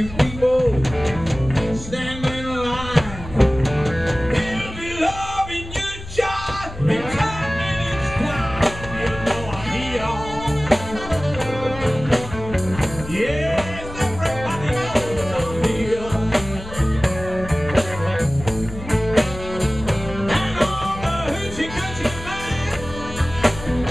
you people.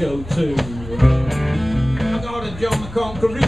show too. I got a John the Conqueror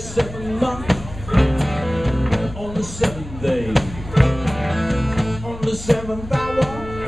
the seventh month, on the seventh day, on the seventh hour,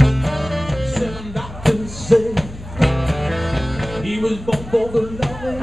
seven doctors say he was born for the loving,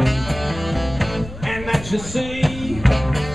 and that you see.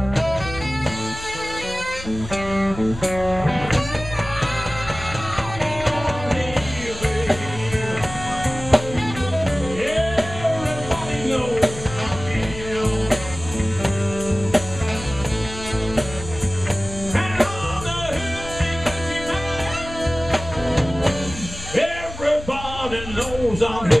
on.